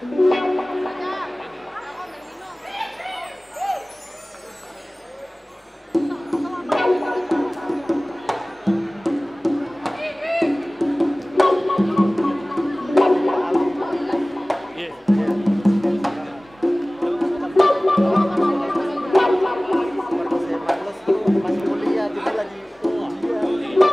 Good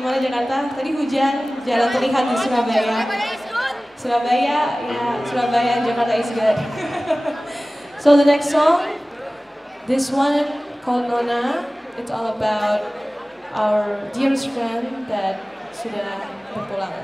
Bagaimana Jakarta? Tadi hujan, jalan terlihat di Surabaya. Surabaya, ya Surabaya, Jakarta is good. so the next song, this one called Nona, it's all about our dearest friend that sudah berpulang.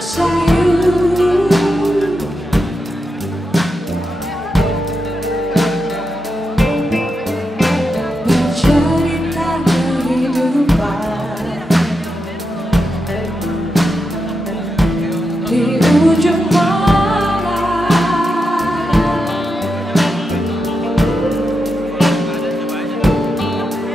shine.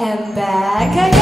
and back again.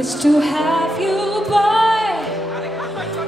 is to have you by.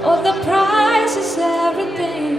Oh, the price is everything,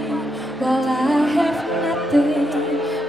while I have nothing,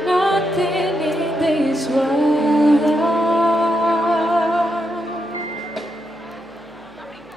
nothing in this world.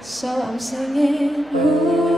So I'm singing. Ooh.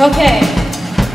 Okay,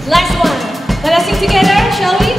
last one. Let us sing together, shall we?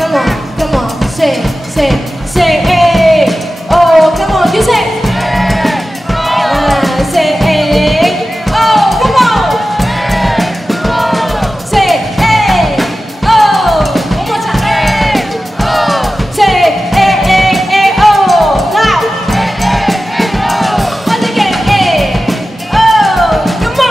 Come on, come on, say, say, say, hey, oh, come on, you say.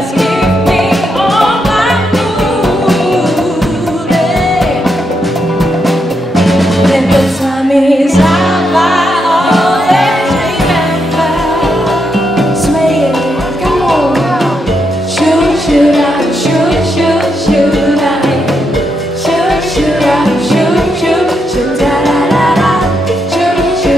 Please